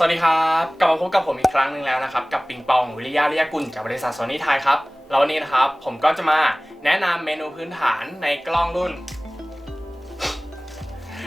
สวัสดีครับ กลับมาพบกับผมอีกครั้งหนึ่งแล้วนะครับ กับปิงปองวิริยะรียกุลจากบริษัทโซนี่ไทยครับ แล้ววันนี้นะครับ ผมก็จะมาแนะนำเมนูพื้นฐานในกล้องรุ่น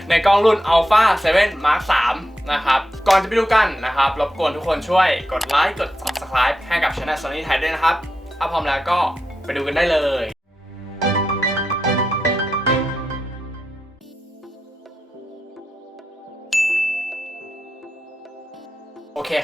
ในกล้องรุ่น Alpha 7 Mark 3นะครับ ก่อนจะไปดูกันนะครับ รบกวนทุกคนช่วยกดไลค์กด Subscribe ให้กับช่อง Sony Thai ด้วยนะครับ ถ้าพร้อมแล้วก็ไปดูกันได้เลย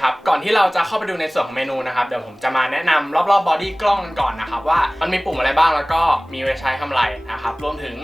ครับ ก่อนที่เราจะเข้าไปดูในส่วนของเมนูนะครับ เดี๋ยวผมจะมาแนะนำรอบๆบอดี้กล้องกันก่อนนะครับ ว่ามันมีปุ่มอะไรบ้างแล้วก็มีไว้ใช้ทำอะไรนะครับ รวมถึง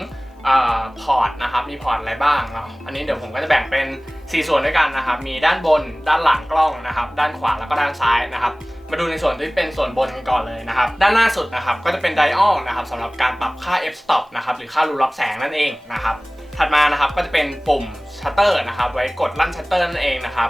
พอร์ตนะครับ มีพอร์ตอะไรบ้างเนาะอันนี้เดี๋ยวผมก็จะแบ่งเป็น 4 ส่วนด้วยกันนะครับ มีด้านบน ด้านหลังกล้องนะครับ ด้านขวาแล้วก็ด้านซ้ายนะครับ มาดูในส่วนที่เป็นส่วนบนกันก่อนเลยนะครับ ด้านหน้าสุดนะครับ ก็จะเป็นไดออลนะครับสำหรับการปรับค่า f stop นะครับ หรือค่ารูรับแสงนั่นเองนะครับ ถัดมานะครับ ก็จะเป็นปุ่มชัตเตอร์นะครับ ไว้กดลั่นชัตเตอร์นั่นเองนะครับ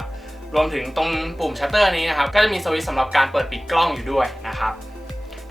รวมถึงตรงปุ่มชัตเตอร์นี้นะครับ ก็จะมีสวิตช์สำหรับการเปิดปิดกล้องอยู่ด้วยนะครับ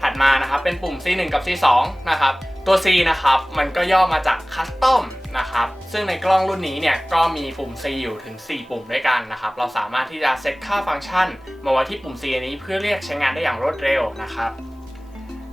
ถัดมานะครับเป็นปุ่ม C1 กับ C2 นะครับ ตัว C นะครับ มันก็ย่อมาจาก Custom นะครับ ซึ่งในกล้องรุ่นนี้เนี่ยก็มีปุ่ม C อยู่ถึง 4 ปุ่มด้วยกันนะครับ เราสามารถที่จะเซตค่าฟังก์ชัน มาไว้ที่ปุ่ม C นี้เพื่อเรียกใช้งานได้อย่างรวดเร็วนะครับ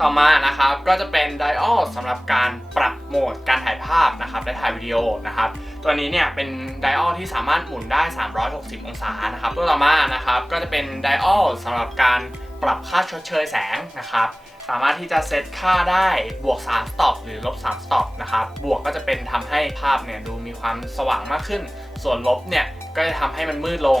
ต่อมานะครับก็จะเป็น Dial สำหรับการปรับโหมดการถ่ายภาพนะครับและถ่ายวิดีโอนะครับตัวนี้เนี่ยเป็น Dial ที่สามารถหมุนได้ 360 องศานะครับตัวต่อมานะครับก็จะเป็น Dial สำหรับการปรับค่าชดเชยแสงนะครับสามารถที่จะเซตค่าได้บวก3 stop หรือลบ3 stop นะครับบวกก็จะเป็นทำให้ภาพเนี่ยดูมีความสว่างมากขึ้น ส่วนลบเนี่ยก็จะทำให้มันมืดลง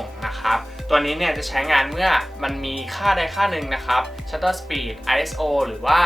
นะครับ ตัวนี้เนี่ยจะใช้งานเมื่อมันมีค่าใดค่าหนึ่งนะครับ shutter speed ISO หรือว่า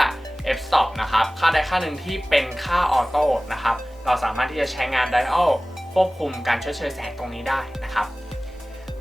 f stop นะครับ ค่าใดค่าหนึ่งที่เป็นค่าออโต้นะครับ เราสามารถที่จะใช้งาน dial ควบคุมการชดเชยแสงตรงนี้ได้นะครับ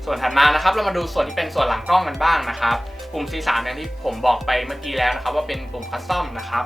ส่วนถัดมานะครับเรามาดูส่วนที่เป็นส่วนหลังกล้องกันบ้างนะครับ ปุ่ม C3 อย่างที่ผมบอกไปเมื่อกี้แล้วนะครับ ว่าเป็นปุ่มคัสตอมนะครับ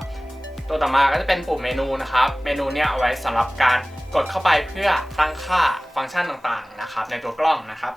ตัวต่อมาก็จะเป็นปุ่มเมนูนะครับ เมนูเนี่ยเอาไว้สำหรับการกดเข้าไปเพื่อตั้งค่าฟังก์ชันต่างๆนะครับในตัวกล้องนะครับ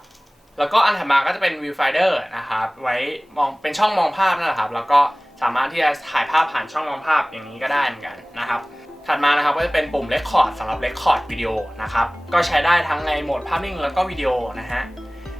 แล้วก็อันถัดมาก็จะเป็น viewfinder นะครับ ไว้มองเป็นช่องมองภาพนั่นแหละครับ แล้วก็สามารถที่จะถ่ายภาพผ่านช่องมองภาพอย่างนี้ก็ได้เหมือนกันนะครับ ถัดมานะครับก็จะเป็นปุ่ม record สำหรับ record วิดีโอนะครับ ก็ใช้ได้ทั้งในโหมดภาพนิ่งแล้วก็วิดีโอนะฮะ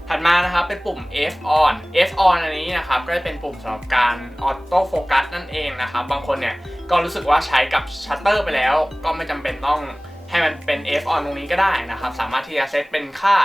ถัดมานะครับเป็นปุ่ม F on F on อันนี้นะครับก็จะเป็นปุ่มสำหรับการออโต้โฟกัสนั่นเองนะครับ บางคนเนี่ยก็รู้สึกว่าใช้กับชัตเตอร์ไปแล้ว ก็ไม่จำเป็นต้องให้มันเป็น F on ตรงนี้ก็ได้นะครับ สามารถที่จะเซตเป็นค่า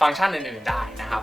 ฟังก์ชันอื่นๆได้นะครับ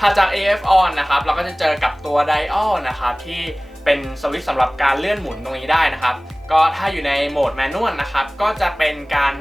ถัดจาก AF on นะครับเราก็จะเจอกับตัว dial นะครับที่เป็นสวิตช์สำหรับการเลื่อนหมุนตรงนี้ได้นะครับ ก็ถ้าอยู่ในโหมดแมนนวลนะครับก็จะเป็นการ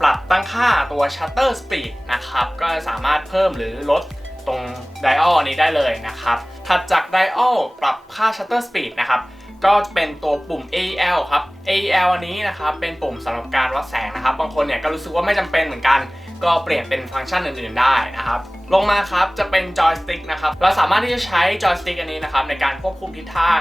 ปรับตั้งค่าตัว shutter speed นะครับก็สามารถเพิ่มหรือลดตรง dial นี้ได้เลยนะครับ ถัดจาก dial ปรับค่า shutter speed นะครับก็เป็นตัวปุ่ม AL ครับ AL อันนี้นะครับเป็นปุ่มสำหรับการวัดแสงนะครับ บางคนเนี่ยก็รู้สึกว่าไม่จำเป็นเหมือนกัน ก็เปลี่ยนเป็นฟังก์ชันอื่นๆได้นะครับลงมาครับจะเป็นจอยสติ๊กนะครับเราสามารถที่จะใช้จอยสติ๊กอันนี้นะครับในการควบคุมทิศทาง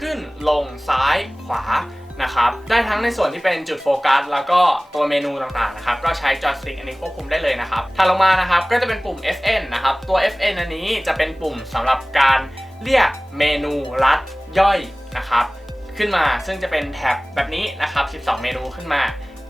ขึ้นลงซ้ายขวานะครับได้ทั้งในส่วนที่เป็นจุดโฟกัส แล้วก็ตัวเมนูต่างๆนะครับก็ใช้จอยสติ๊กอันนี้ควบคุมได้เลยนะครับถัดลงมานะครับก็จะเป็นปุ่ม FN นะครับตัว FN อันนี้จะเป็นปุ่มสำหรับการเรียกเมนูรัดย่อยนะครับขึ้นมาซึ่งจะเป็นแท็บแบบนี้นะครับ 12 เมนูขึ้นมา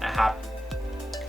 นะครับ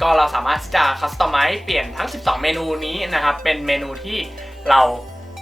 ก็เราสามารถที่จะคัสตอมไมซ์เปลี่ยนทั้ง 12 เมนูนี้นะครับ เป็นเมนูที่เรา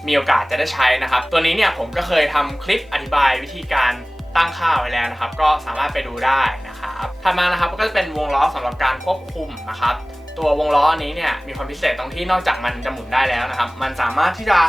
มีโอกาสจะได้ใช้นะครับ ตัวนี้เนี่ยผมก็เคยทำคลิปอธิบายวิธีการตั้งค่าไว้แล้วนะครับ ก็สามารถไปดูได้นะครับถัดมานะครับก็จะเป็นวงล้อสำหรับการควบคุมนะครับ ตัววงล้ออันนี้เนี่ยมีความพิเศษตรงที่นอกจากมันจะหมุนได้แล้วนะครับ มันสามารถที่จะ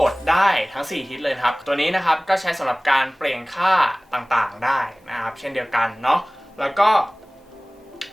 กดได้ทั้ง 4 ทิศเลยครับ ตัวนี้นะครับก็ใช้สำหรับการเปลี่ยนค่าต่างๆได้นะครับ เช่นเดียวกันเนาะแล้วก็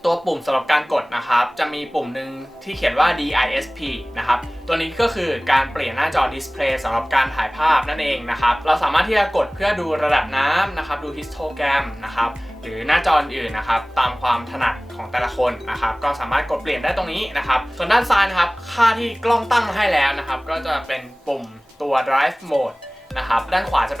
ตัวปุ่มสำหรับการกดนะครับ จะมีปุ่มหนึ่งที่เขียนว่า DISP นะครับ ตัวนี้ก็คือการเปลี่ยนหน้าจอดิสเพลย์สำหรับการถ่ายภาพนั่นเองนะครับ เราสามารถที่จะกดเพื่อดูระดับน้ำนะครับ ดูฮิสโตแกรมนะครับ หรือหน้าจออื่นนะครับ ตามความถนัดของแต่ละคนนะครับ ก็สามารถกดเปลี่ยนได้ตรงนี้นะครับ ส่วนด้านซ้ายนะครับ ค่าที่กล้องตั้งมาให้แล้วนะครับ ก็จะเป็นปุ่มตัว drive mode นะครับด้านขวาจะเ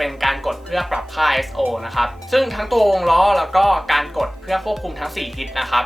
ป็นการกดเพื่อปรับค่า ISO นะครับซึ่งทั้งตัววงล้อแล้วก็การกดเพื่อควบคุมทั้ง 4 ทิศนะครับ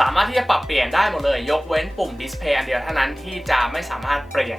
สามารถที่จะปรับเปลี่ยนได้หมดเลย ยกเว้นปุ่ม Display อันเดียวเท่านั้นที่จะไม่สามารถเปลี่ยน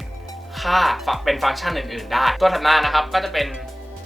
ค่าเป็นฟังก์ชันอื่น ๆ ได้ ตัวถัดมานะครับก็จะเป็น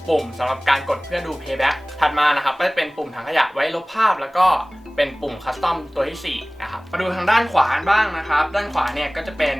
ปุ่มสำหรับการกดเพื่อดู Playback ถัดมานะครับก็จะเป็นปุ่มถังขยะไว้ลบภาพ แล้วก็เป็นปุ่มคัสตอมตัวที่4นะครับมาดูทางด้านขวาบ้างนะครับ ด้านขวาเนี่ยก็จะเป็น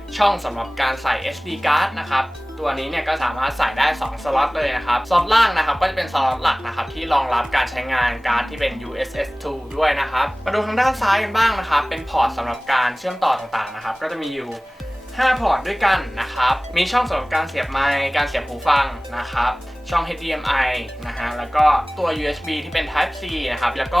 ช่องสำหรับการใส่ SD card นะครับตัวนี้เนี่ยก็สามารถใส่ได้ 2 สล็อตเลยนะครับ สล็อตล่างนะครับก็จะเป็นสล็อตหลักนะครับที่รองรับการใช้งานการ์ดที่เป็น USS 2ด้วยนะครับ มาดูทางด้านซ้ายกันบ้างนะครับ เป็นพอร์ตสำหรับการเชื่อมต่อต่างๆนะครับ ก็จะมีอยู่ 5 พอร์ตด้วยกันนะครับ มีช่องสำหรับการเสียบไมค์ การเสียบหูฟังนะครับ ช่อง HDMI นะฮะ แล้วก็ตัว USB ที่เป็น Type C นะครับ แล้วก็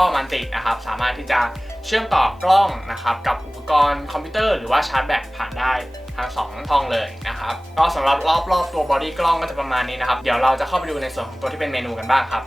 มันตินะครับ สามารถที่จะเชื่อมต่อกล้องนะครับกับอุปกรณ์คอมพิวเตอร์หรือว่าชาร์จแบตผ่านได้ ทั้งสองช่องเลยนะครับก็สำหรับรอบๆตัวบอดี้กล้องก็จะประมาณนี้นะครับ เดี๋ยวเราจะเข้าไปดูในส่วนของตัวที่เป็นเมนูกันบ้างครับ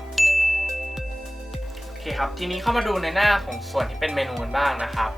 โอเคครับทีนี้เข้ามาดูในหน้าของส่วนที่เป็นเมนูกันบ้างนะครับ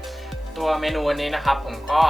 ตัวเมนูนนี้นะครับผมก็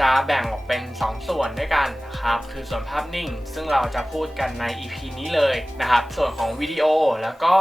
จะแบ่งออกเป็น 2 ส่วนด้วยกันนะครับ คือส่วนภาพนิ่ง ซึ่งเราจะพูดกันใน EP นี้เลยนะครับ ส่วนของวิดีโอแล้วก็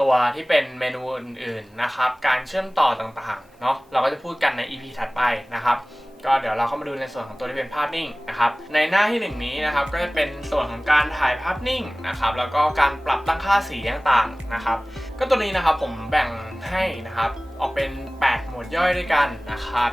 ตัวที่เป็นเมนูอื่นๆนะครับ การเชื่อมต่อต่างๆเนาะเราก็จะพูดกันใน EP ถัดไปนะครับ ก็เดี๋ยวเราเข้ามาดูในส่วนของตัวที่เป็นภาพนิ่งนะครับในหน้าที่หนึ่งนี้นะครับก็จะเป็นส่วนของการถ่ายภาพนิ่งนะครับแล้วก็การปรับตั้งค่าสีต่างๆนะครับ ก็ตัวนี้นะครับผมแบ่งให้นะครับออกเป็น 8 หมวดย่อยด้วยกันนะครับ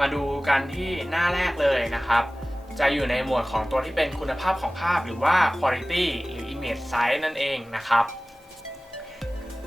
มาดูกันที่หน้าแรกเลยนะครับ จะอยู่ในหมวดของตัวที่เป็นคุณภาพของภาพหรือว่า quality หรือ image size นั่นเองนะครับ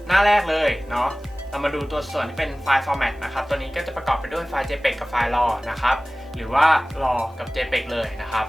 หน้าแรกเลยเนาะ เรามาดูตัวส่วนที่เป็นไฟล์ format นะครับ ตัวนี้ก็จะประกอบไปด้วยไฟล์ JPEG กับไฟล์ RAW นะครับ หรือว่า RAW กับ JPEG เลยนะครับ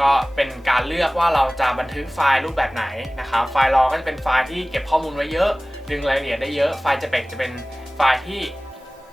ก็เป็นการเลือกว่าเราจะบันทึกไฟล์รูปแบบไหนนะครับ ไฟล์ RAW ก็จะเป็นไฟล์ที่เก็บข้อมูลไว้เยอะ ดึงรายละเอียดได้เยอะ ไฟล์ JPEG จะเป็นไฟล์ที่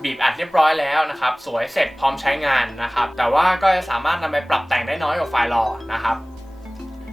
บีบอัดเรียบร้อยแล้วนะครับ สวยเสร็จพร้อมใช้งานนะครับ แต่ว่าก็จะสามารถนำไปปรับแต่งได้น้อยกว่าไฟล์ RAW นะครับ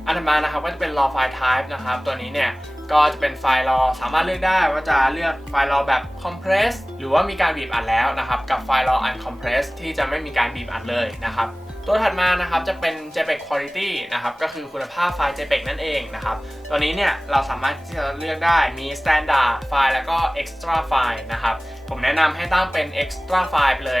อันถัดมานะครับก็จะเป็น raw file type นะครับ ตัวนี้เนี่ยก็จะเป็นไฟล์ raw สามารถเลือกได้ว่าจะเลือกไฟล์ raw แบบ compress หรือว่ามีการบีบอัดแล้วนะครับกับไฟล์ raw uncompress ที่จะไม่มีการบีบอัดเลยนะครับตัวถัดมานะครับจะเป็น JPEG quality นะครับก็คือคุณภาพไฟล์ JPEG นั่นเองนะครับตัวนี้เนี่ยเราสามารถที่จะเลือกได้มี standard ไฟล์แล้วก็ extra file นะครับผมแนะนำให้ตั้งเป็น extra file เลย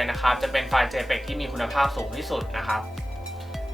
นะครับจะเป็นไฟล์ JPEG ที่มีคุณภาพสูงที่สุดนะครับ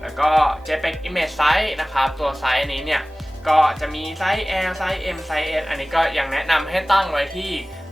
แล้วก็ JPEG image size นะครับ ตัวไซส์นี้เนี่ย ก็จะมีไซส์ L ไซส์ M ไซส์ S อันนี้ก็ยังแนะนำให้ตั้งไว้ที่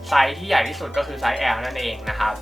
ไซส์ที่ใหญ่ที่สุดก็คือไซส์ L นั่นเองนะครับ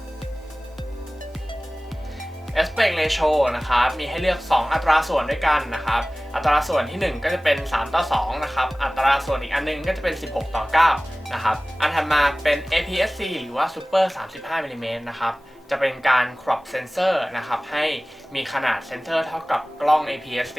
aspect ratio นะครับ มีให้เลือก 2 อัตราส่วนด้วยกันนะครับ อัตราส่วนที่ 1 ก็จะเป็น 3 ต่อ 2 นะครับ อัตราส่วนอีกอันนึงก็จะเป็น 16 ต่อ 9 นะครับ อันถัดมาเป็น APS-C หรือว่า Super 35มิลลิเมตรนะครับ จะเป็นการ crop sensor นะครับ ให้มีขนาดเซนเซอร์เท่ากับกล้อง APS-C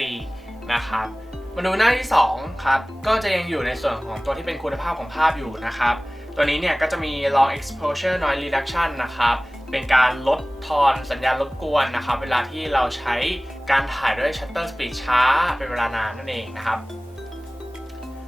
นะครับ มาดูหน้าที่ 2 ครับ ก็จะยังอยู่ในส่วนของตัวที่เป็นคุณภาพของภาพอยู่นะครับ ตัวนี้เนี่ยก็จะมี long exposure noise reduction นะครับ เป็นการลดทอนสัญญาณรบกวนนะครับ เวลาที่เราใช้การถ่ายด้วย shutter speed ช้าเป็นเวลานานนั่นเองนะครับ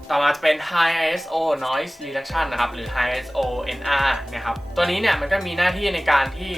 ต่อมาจะเป็น High ISO Noise Reduction นะครับ หรือ High ISO NR นะครับ ตัวนี้เนี่ยมันก็มีหน้าที่ในการที่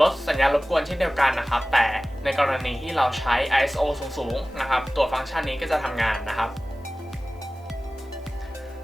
ลดสัญญาณรบกวนเช่นเดียวกันนะครับ แต่ในกรณีที่เราใช้ ISO สูงๆนะครับ ตัวฟังก์ชันนี้ก็จะทำงานนะครับ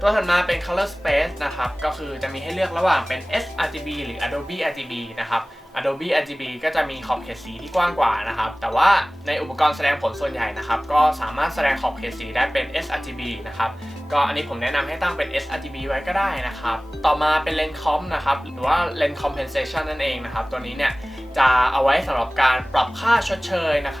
ตัวถัดมาเป็น color space นะครับ ก็คือจะมีให้เลือกระหว่างเป็น sRGB หรือ Adobe RGB นะครับ Adobe RGB ก็จะมีขอบเขตสีที่กว้างกว่านะครับ แต่ว่าในอุปกรณ์แสดงผลส่วนใหญ่นะครับ ก็สามารถแสดงขอบเขตสีได้เป็น sRGB นะครับ ก็อันนี้ผมแนะนำให้ตั้งเป็น sRGB ไว้ก็ได้นะครับ ต่อมาเป็น lens comp นะครับ หรือว่า lens compensation นั่นเองนะครับ ตัวนี้เนี่ยจะเอาไว้สำหรับการปรับค่าชดเชยนะค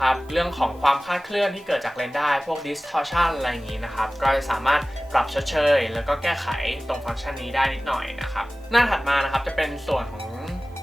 รับ เรื่องของความคลาดเคลื่อนที่เกิดจากเลนส์ได้ พวก distortion อะไรอย่างนี้นะครับ ก็จะสามารถปรับชดเชย แล้วก็แก้ไขตรงฟังก์ชันนี้ได้นิดหน่อยนะครับ หน้าถัดมานะครับจะเป็นส่วนของ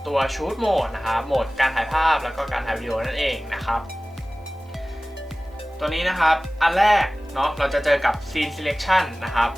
ตัวชูตโหมดนะครับ โหมดการถ่ายภาพแล้วก็การถ่ายวิดีโอนั่นเองนะครับ ตัวนี้นะครับ อันแรกเนาะเราจะเจอกับ scene selection นะครับ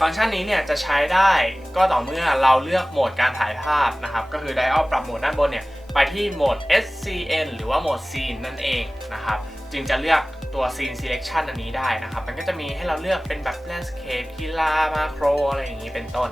ฟังก์ชันนี้เนี่ยจะใช้ได้ก็ต่อเมื่อเราเลือกโหมดการถ่ายภาพนะครับ ก็คือไดอัลปรับโหมดด้านบนเนี่ยไปที่โหมด SCN หรือว่าโหมด Scene นั่นเองนะครับ จึงจะเลือกตัว Scene Selection อันนี้ได้นะครับ มันก็จะมีให้เราเลือกเป็นแบบ Landscape กีฬามาโครอะไรอย่างนี้เป็นต้น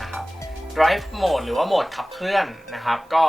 นะครับ Drive Mode หรือว่าโหมดขับเคลื่อนนะครับ ก็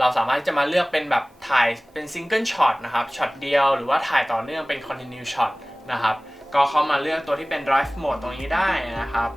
เราสามารถที่จะมาเลือกเป็นแบบถ่ายเป็นซิงเกิลช็อตนะครับช็อตเดียวหรือว่าถ่ายต่อเนื่องเป็นคอนติเนียช็อตนะครับก็เข้ามาเลือกตัวที่เป็น Drive Mode ตรงนี้ได้นะครับ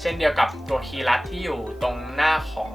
เช่นเดียวกับตัวคีย์ลัดที่อยู่ตรงหน้าของ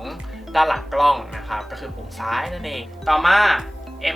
ด้านหลังกล้องนะครับ ก็คือปุ่มซ้ายนั่นเอง ต่อมา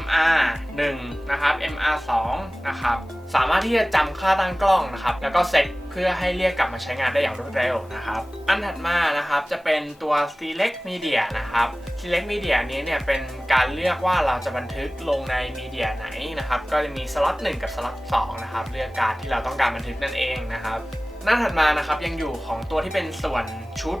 MR 1นะครับ MR 2นะครับ สามารถที่จะจำค่าตั้งกล้องนะครับ แล้วก็เซตเพื่อให้เรียกกลับมาใช้งานได้อย่างรวดเร็วนะครับ อันถัดมานะครับจะเป็นตัว select media นะครับ select media นี้เนี่ยเป็นการเลือกว่าเราจะบันทึกลงในมีเดียไหนนะครับ ก็จะมีสล็อต1กับสล็อต2นะครับ เลือกการที่เราต้องการบันทึกนั่นเองนะครับหน้าถัดมานะครับยังอยู่ของตัวที่เป็นส่วน shoot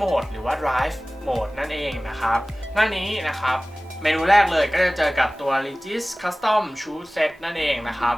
mode หรือว่า drive mode นั่นเองนะครับ หน้านี้นะครับ เมนูแรกเลยก็จะเจอกับตัว Regis Custom Shoot Set นั่นเองนะครับ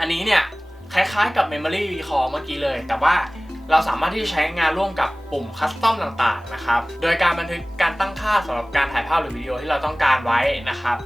อันนี้เนี่ยคล้ายๆกับ Memory Recall เมื่อกี้เลย แต่ว่าเราสามารถที่จะใช้งานร่วมกับปุ่มคัสตอมต่างๆนะครับ โดยการบันทึกการตั้งค่าสำหรับการถ่ายภาพหรือวิดีโอที่เราต้องการไว้นะครับ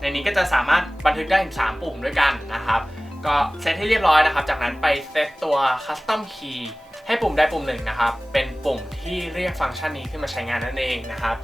ในนี้ก็จะสามารถบันทึกได้ถึง3ปุ่มด้วยกันนะครับ ก็เซตให้เรียบร้อยนะครับ จากนั้นไปเซตตัว Custom Key ให้ปุ่มใดปุ่มหนึ่งนะครับ เป็นปุ่มที่เรียกฟังก์ชันนี้ขึ้นมาใช้งานนั่นเองนะครับ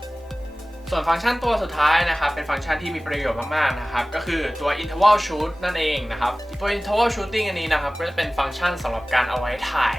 ส่วนฟังก์ชันตัวสุดท้ายนะครับเป็นฟังก์ชันที่มีประโยชน์มากๆนะครับก็คือตัว interval shoot นั่นเองนะครับตัว interval shooting อันนี้นะครับก็จะเป็นฟังก์ชันสำหรับการเอาไว้ถ่าย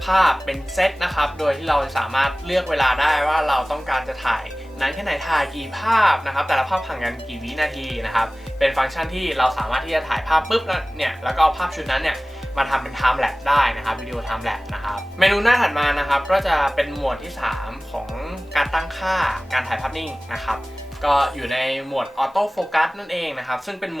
ภาพเป็นเซตนะครับโดยที่เราสามารถเลือกเวลาได้ว่าเราต้องการจะถ่ายนานแค่ไหนถ่ายกี่ภาพนะครับแต่ละภาพห่างกันกี่วินาทีนะครับเป็นฟังก์ชันที่เราสามารถที่จะถ่ายภาพปุ๊บแล้วเนี่ยแล้วก็เอาภาพชุดนั้นเนี่ย มาทำเป็น time lapse ได้นะครับวิดีโอ time lapse นะครับเมนูหน้าถัดมานะครับก็จะเป็นหมวดที่ 3 ของการตั้งค่าการถ่ายภาพนิ่งนะครับก็อยู่ในหมวดออโต้โฟกัสนั่นเองนะครับซึ่งเป็นหม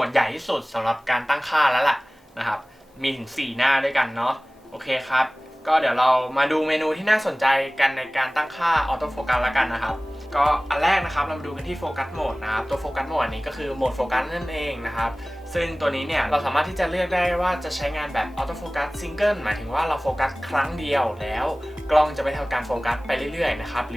วดใหญ่ที่สุดสำหรับการตั้งค่าแล้วล่ะนะครับมีถึง 4 หน้าด้วยกันเนาะโอเคครับก็เดี๋ยวเรามาดูเมนูที่น่าสนใจกันในการตั้งค่าออโต้โฟกัสแล้วกันนะครับก็อันแรกนะครับเรามาดูกันที่โฟกัสโหมดนะครับตัวโฟกัสโหมดนี้ก็คือโหมดโฟกัสนั่นเองนะครับ ซึ่งตัวนี้เนี่ยเราสามารถที่จะเลือกได้ว่าจะใช้งานแบบออโต้โฟกัสซิงเกิลหมายถึงว่าเราโฟกัสครั้งเดียวแล้ว กล้องจะไม่ทำการโฟกัสไปเรื่อยๆนะครับห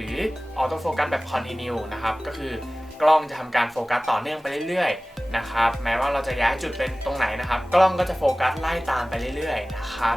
รือออโต้โฟกัสแบบคอนติเนียนะครับก็คือกล้องจะทำการโฟกัสต่อเนื่องไปเรื่อยๆนะครับแม้ว่าเราจะย้ายจุดเป็นตรงไหนนะครับ กล้องก็จะโฟกัสไล่ตามไปเรื่อยๆนะครับ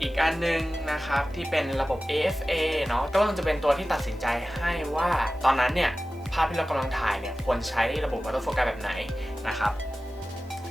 อีกอันหนึงนะครับที่เป็นระบบ AFA เนาะกล้องจะเป็นตัวที่ตัดสินใจให้ว่าตอนนั้นเนี่ยภาพที่เรากำลังถ่ายเนี่ยควรใช้ระบบออโต้โฟกัสแบบไหนนะครับ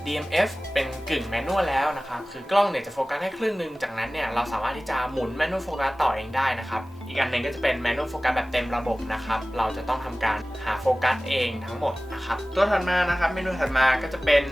DMF เป็นกึ่งแมนนวลแล้วนะครับ คือกล้องเนี่ยจะโฟกัสให้ครึ่งหนึ่งจากนั้นเนี่ยเราสามารถที่จะหมุนแมนนวลโฟกัสต่อเองได้นะครับ อีกอันหนึ่งก็จะเป็นแมนนวลโฟกัสแบบเต็มระบบนะครับ เราจะต้องทำการหาโฟกัสเองทั้งหมดนะครับ ตัวถัดมานะครับ เมนูถัดมาก็จะเป็น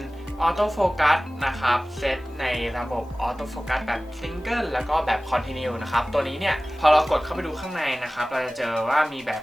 ออโต้โฟกัสนะครับเซตในระบบออโต้โฟกัสแบบซิงเกิลแล้วก็แบบคอนติเนียนะครับ ตัวนี้เนี่ยพอเรากดเข้าไปดูข้างในนะครับ เราจะเจอว่ามีแบบ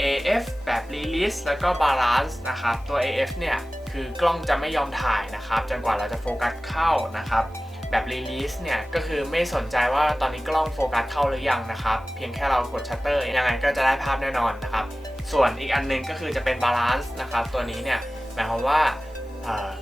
AF แบบ Release แล้วก็ Balance นะครับ ตัว AF เนี่ยคือกล้องจะไม่ยอมถ่ายนะครับจนกว่าเราจะโฟกัสเข้านะครับ แบบ Release เนี่ยก็คือไม่สนใจว่าตอนนี้กล้องโฟกัสเข้าหรือยังนะครับ เพียงแค่เรากดชัตเตอร์ยังไงก็จะได้ภาพแน่นอนนะครับ ส่วนอีกอันหนึงก็คือจะเป็น Balance นะครับ ตัวนี้เนี่ยหมายความว่า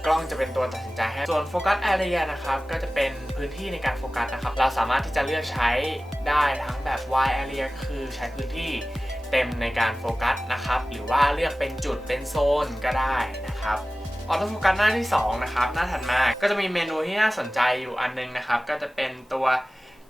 กล้องจะเป็นตัวตัดสินใจให้ ส่วนโฟกัส Area นะครับ ก็จะเป็นพื้นที่ในการโฟกัสนะครับ เราสามารถที่จะเลือกใช้ได้ทั้งแบบ Wide Area คือใช้พื้นที่ เต็มในการโฟกัสนะครับ หรือว่าเลือกเป็นจุดเป็นโซนก็ได้นะครับออโต้โฟกัสหน้าที่2นะครับหน้าถัดมาก็จะมีเมนูที่น่าสนใจอยู่อันนึงนะครับ ก็จะเป็นตัว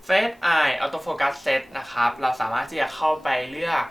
Face Eye Auto Focus Set นะครับ เราสามารถที่จะเข้าไปเลือก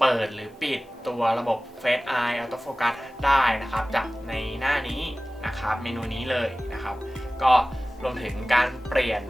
เปิดหรือปิดตัวระบบ Face Eye Auto Focus ได้นะครับ จากในหน้านี้นะครับ เมนูนี้เลยนะครับ ก็รวมถึงการเปลี่ยน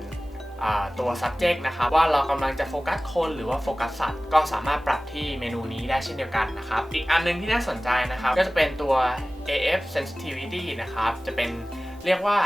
ตัว subject นะครับว่าเรากำลังจะโฟกัสคนหรือว่าโฟกัสสัตว์ก็สามารถปรับที่เมนูนี้ได้เช่นเดียวกันนะครับ อีกอันหนึงที่น่าสนใจนะครับ ก็จะเป็นตัว AF sensitivity นะครับ จะเป็นเรียกว่า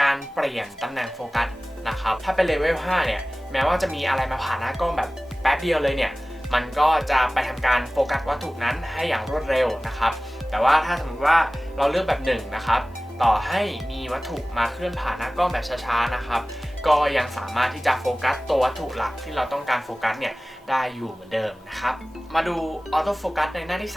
การเปลี่ยนตำแหน่งโฟกัสนะครับ ถ้าเป็นเลเวล 5 เนี่ย แม้ว่าจะมีอะไรมาผ่านหน้ากล้องแบบแป๊บเดียวเลยเนี่ย มันก็จะไปทำการโฟกัสวัตถุนั้นให้อย่างรวดเร็วนะครับ แต่ว่าถ้าสมมติว่าเราเลือกแบบหนึ่งนะครับ ต่อให้มีวัตถุมาเคลื่อนผ่านหน้ากล้องแบบช้าๆนะครับ ก็ยังสามารถที่จะโฟกัสตัววัตถุหลักที่เราต้องการโฟกัสเนี่ยได้อยู่เหมือนเดิมนะครับ มาดูออโต้โฟกัสในหน้าที่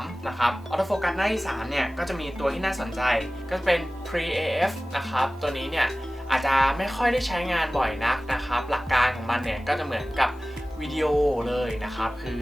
3 นะครับ ออโต้โฟกัสหน้าที่ 3 เนี่ย ก็จะมีตัวที่น่าสนใจ ก็จะเป็น pre AF นะครับ ตัวนี้เนี่ยอาจจะไม่ค่อยได้ใช้งานบ่อยนักนะครับ หลักการของมันเนี่ยก็จะเหมือนกับวิดีโอเลยนะครับ คือ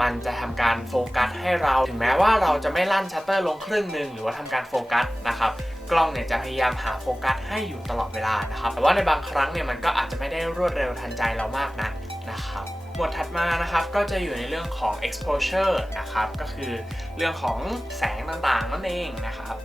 มันจะทำการโฟกัสให้เรา ถึงแม้ว่าเราจะไม่ลั่นชัตเตอร์ลงครึ่งหนึ่งหรือว่าทำการโฟกัสนะครับ กล้องเนี่ยจะพยายามหาโฟกัสให้อยู่ตลอดเวลานะครับ แต่ว่าในบางครั้งเนี่ยมันก็อาจจะไม่ได้รวดเร็วทันใจเรามากนักนะครับหมวดถัดมานะครับก็จะอยู่ในเรื่องของ exposure นะครับ ก็คือเรื่องของแสงต่างๆนั่นเองนะครับ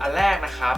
อันแรกนะครับ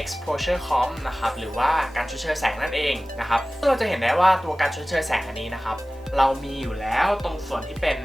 exposure comp นะครับหรือว่าการชดเชยแสงนั่นเองนะครับเราจะเห็นได้ว่าตัวการชดเชยแสงอันนี้นะครับ เรามีอยู่แล้วตรงส่วนที่เป็น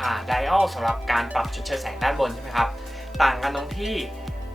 อ่า dial สำหรับการปรับชดเชยแสงด้านบนใช่ไหมครับ ต่างกันตรงที่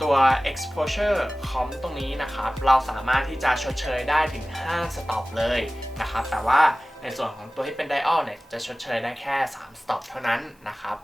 ตัว exposure comp ตรงนี้นะครับ เราสามารถที่จะชดเชยได้ถึง5สต็อปเลยนะครับ แต่ว่าในส่วนของตัวที่เป็น dial เนี่ย จะชดเชยได้แค่3สต็อปเท่านั้นนะครับ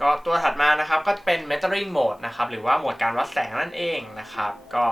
ก็ตัวถัดมานะครับก็เป็น metering mode นะครับหรือว่าโหมดการวัดแสงนั่นเองนะครับ ก็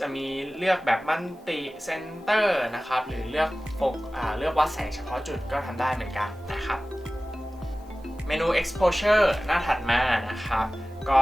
จะมีเลือกแบบมัลติเซนเตอร์นะครับหรือเลือกโฟกอ่าเลือกวัดแสงเฉพาะจุดก็ทำได้เหมือนกันนะครับ เมนู exposure หน้าถัดมานะครับ ก็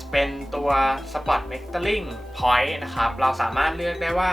จะเป็นตัว spot metering point นะครับ เราสามารถเลือกได้ว่า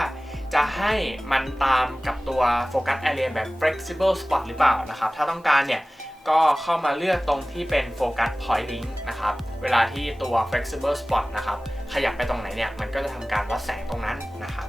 จะให้มันตามกับตัว focus area แบบ flexible spot หรือเปล่านะครับ ถ้าต้องการเนี่ยก็เข้ามาเลือกตรงที่เป็น focus point link นะครับ เวลาที่ตัว flexible spot นะครับ ขยับไปตรงไหนเนี่ย มันก็จะทำการวัดแสงตรงนั้นนะครับ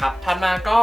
ครับ ถัดมาก็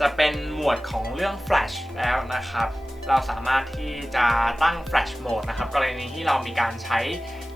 จะเป็นหมวดของเรื่อง flash แล้วนะครับ เราสามารถที่จะตั้ง flash mode นะครับกรณีที่เรามีการใช้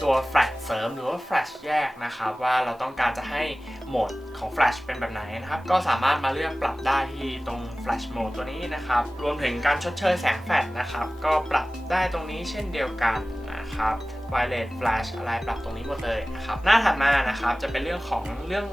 ตัว flash เสริมหรือว่า flash แยกนะครับ ว่าเราต้องการจะให้โหมดของ flash เป็นแบบไหนนะครับ ก็สามารถมาเลือกปรับได้ที่ตรง flash mode ตัวนี้นะครับ รวมถึงการชดเชยแสงแฟลชนะครับ ก็ปรับได้ตรงนี้เช่นเดียวกันนะครับ violet flash อะไรปรับตรงนี้หมดเลยนะครับ หน้าถัดมานะครับจะเป็นเรื่องของเรื่อง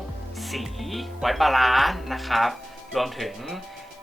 สีไวบาลานซ์นะครับ รวมถึง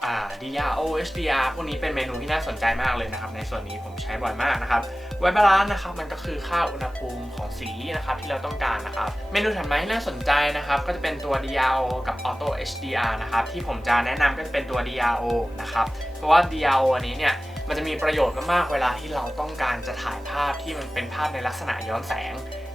อ่า DR OHDR พวกนี้เป็นเมนูที่น่าสนใจมากเลยนะครับ ในส่วนนี้ผมใช้บ่อยมากนะครับไวบาลานนะครับมันก็คือค่าอุณหภูมิของสีนะครับที่เราต้องการนะครับเมนูถัดมาที่น่าสนใจนะครับก็จะเป็นตัว DRO กับ Auto HDR นะครับที่ผมจะแนะนำก็จะเป็นตัว DRO นะครับเพราะว่า DRO อันนี้เนี่ยมันจะมีประโยชน์มากๆเวลาที่เราต้องการจะถ่ายภาพที่มันเป็นภาพในลักษณะย้อนแสง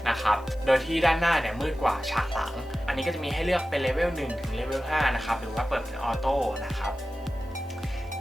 นะครับ โดยที่ด้านหน้าเนี่ยมืดกว่าฉากหลัง อันนี้ก็จะมีให้เลือกเป็นเลเวล1ถึงเลเวล5นะครับ หรือว่าเปิดเป็นออโต้นะครับ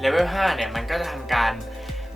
เลเวล5เนี่ยมันก็จะทำการ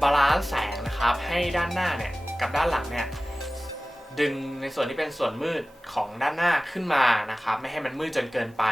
บาลานซ์แสงนะครับ ให้ด้านหน้าเนี่ยกับด้านหลังเนี่ยดึงในส่วนที่เป็นส่วนมืดของด้านหน้าขึ้นมานะครับ ไม่ให้มันมืดจนเกินไป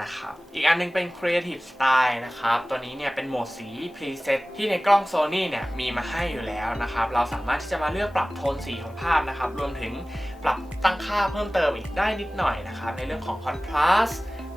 นะครับ อีกอันหนึงเป็น Creative Style นะครับ ตัวนี้เนี่ยเป็นโหมดสี Preset ที่ในกล้อง Sony เนี่ยมีมาให้อยู่แล้วนะครับ เราสามารถที่จะมาเลือกปรับโทนสีของภาพนะครับ รวมถึงปรับตั้งค่าเพิ่มเติมอีกได้นิดหน่อยนะครับ ในเรื่องของ Contrast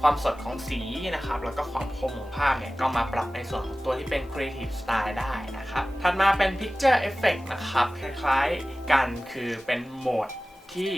ความสดของสีนะครับ แล้วก็ความคมของภาพเนี่ย ก็มาปรับในส่วนของตัวที่เป็น Creative Style ได้นะครับ ถัดมาเป็น Picture Effect นะครับ คล้ายๆกันคือเป็นโหมดที่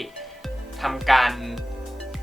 ทำการ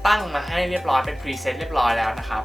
ตั้งมาให้เรียบร้อยเป็น Preset เรียบร้อยแล้วนะครับ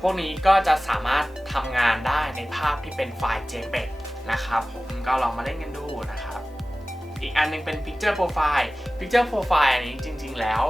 พวกนี้ก็จะสามารถทำงานได้ในภาพที่เป็นไฟล์ JPEG นะครับผมก็ลองมาเล่นกันดูนะครับ อีกอันหนึงเป็น Picture Profile Picture Profile อันนี้จริง ๆ แล้ว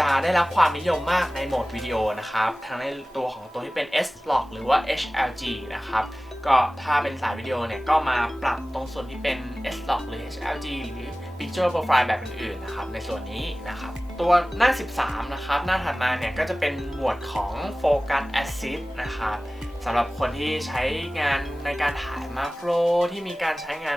จะได้รับความนิยมมากในโหมดวิดีโอนะครับ ทั้งในตัวของตัวที่เป็น S-Log หรือว่า HLG นะครับ ก็ถ้าเป็นสายวิดีโอเนี่ยก็มาปรับตรงส่วนที่เป็น S-Log หรือ HLG หรือ Picture Profile แบบอื่นๆนะครับ ในส่วนนี้นะครับ ตัวหน้า 13 นะครับ หน้าถัดมาเนี่ยก็จะเป็นหมวดของ Focus Assist นะครับ สำหรับคนที่ใช้งานในการถ่ายมาโครที่มีการใช้งาน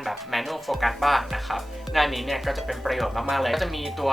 แบบ Manual Focus บ้างนะครับหน้านี้เนี่ยก็จะเป็นประโยชน์มากๆเลย ก็จะมีตัว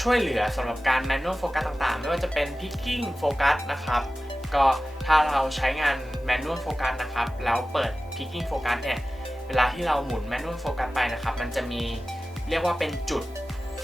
ช่วยเหลือสำหรับการ Manual Focus ต่างๆ ไม่ว่าจะเป็น Picking Focus นะครับก็ถ้าเราใช้งาน Manual Focus นะครับแล้วเปิด Picking Focus เนี่ยเวลาที่เราหมุน Manual Focus ไปนะครับมันจะมีเรียกว่าเป็นจุด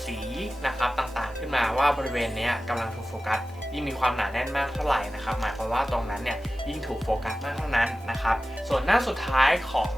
สีนะครับต่างๆ ขึ้นมาว่าบริเวณนี้กำลังถูกโฟกัส ยิ่งมีความหนาแน่นมากเท่าไหร่นะครับหมายความว่าตรงนั้นเนี่ยยิ่งถูกโฟกัสมากเท่านั้นนะครับส่วนหน้าสุดท้ายของ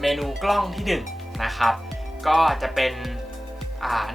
เมนูกล้องที่1นะครับก็จะเป็น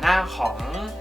หน้าของ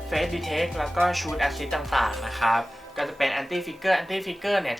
Face Detect แล้วก็ Shoot Assist ต่างๆนะครับก็จะเป็น Anti Figure Anti Figure เนี่ย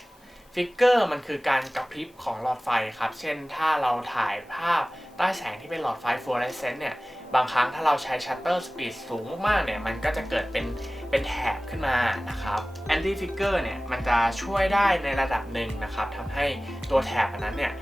ฟิกเกอร์มันคือการกระพริบของหลอดไฟครับ เช่นถ้าเราถ่ายภาพใต้แสงที่เป็นหลอดไฟฟลูออเรสเซนต์เนี่ย บางครั้งถ้าเราใช้ชัตเตอร์สปีดสูงมากๆเนี่ยมันก็จะเกิดเป็นเป็นแถบขึ้นมานะครับแอนตี้ฟิกเกอร์เนี่ยมันจะช่วยได้ในระดับหนึ่งนะครับทำให้ตัวแถบอันนั้นเนี่ย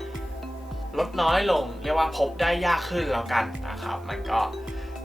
ลดน้อยลงเรียกว่าพบได้ยากขึ้นแล้วกันนะครับมันก็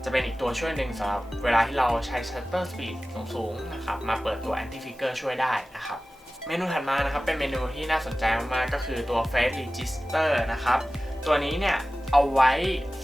จะเป็นอีกตัวช่วยหนึ่งสำหรับเวลาที่เราใช้ชัตเตอร์สปีดสูงๆนะครับมาเปิดตัวแอนตี้ฟิกเกอร์ช่วยได้นะครับเมนูถัดมานะครับเป็นเมนูที่น่าสนใจมากๆก็คือตัว Face Register นะครับตัวนี้เนี่ย เอาไว้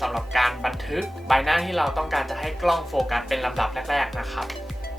สำหรับการบันทึกใบหน้าที่เราต้องการจะให้กล้องโฟกัสเป็นลำดับแรก ๆนะครับ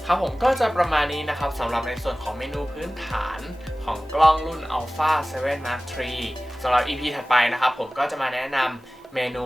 ครับผมก็จะประมาณนี้นะครับสำหรับในส่วนของเมนูพื้นฐานของกล้องรุ่น Alpha 7 Mark III สำหรับ EP ถัดไปนะครับ ผมก็จะมาแนะนำเมนู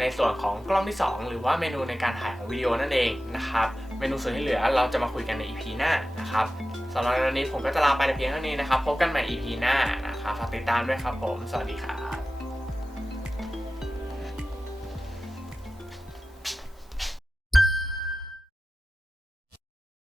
ในส่วนของกล้องที่ 2 หรือว่าเมนูในการถ่ายของวิดีโอนั่นเองนะครับ เมนูส่วนที่เหลือเราจะมาคุยกันใน EP หน้านะครับสำหรับวันนี้ผมก็จะลาไปแต่เพียงเท่านี้นะครับ พบกันใหม่ EP หน้านะครับฝากติดตามด้วยครับผม สวัสดีครับ